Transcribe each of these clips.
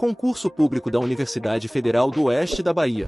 Concurso público da Universidade Federal do Oeste da Bahia.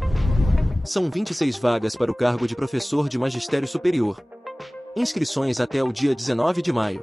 São 26 vagas para o cargo de professor de magistério superior. Inscrições até o dia 19 de maio.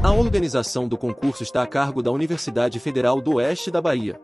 A organização do concurso está a cargo da Universidade Federal do Oeste da Bahia.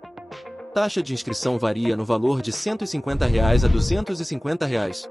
Taxa de inscrição varia no valor de 150 reais a 250 reais.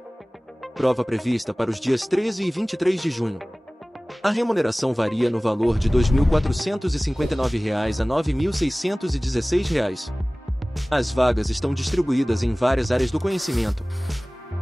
Prova prevista para os dias 13 e 23 de junho. A remuneração varia no valor de 2.459 reais a 9.616 reais. As vagas estão distribuídas em várias áreas do conhecimento.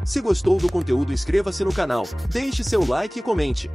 Se gostou do conteúdo, inscreva-se no canal, deixe seu like e comente.